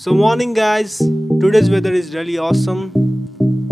So morning guys, today's weather is really awesome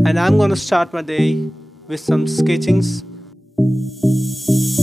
and I'm gonna start my day with some sketchings.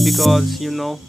Because you know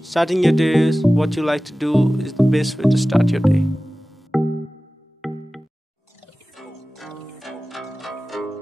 starting your day is what you like to do is the best way to start your day.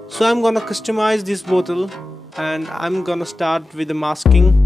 So I'm gonna customize this bottle and I'm gonna start with the masking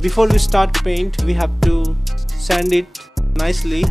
before we start paint we have to sand it nicely.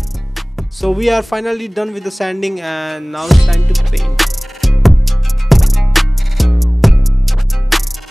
So we are finally done with the sanding and now it's time to paint.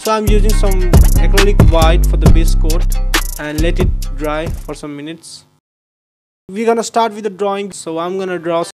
So I'm using some acrylic white for the base coat and let it dry for some minutes. We're gonna start with the drawing. So I'm gonna draw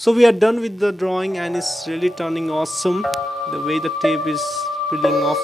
so we are done with the drawing and it's really turning awesome the way the tape is peeling off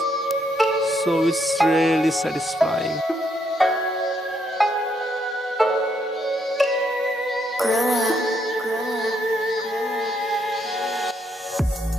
so it's really satisfying.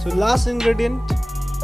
So last ingredient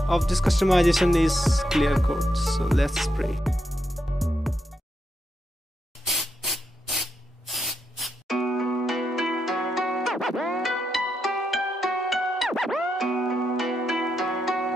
of this customization is clear coat. So let's spray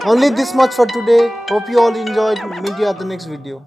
Only this much for today. Hope you all enjoyed. Meet you at the next video.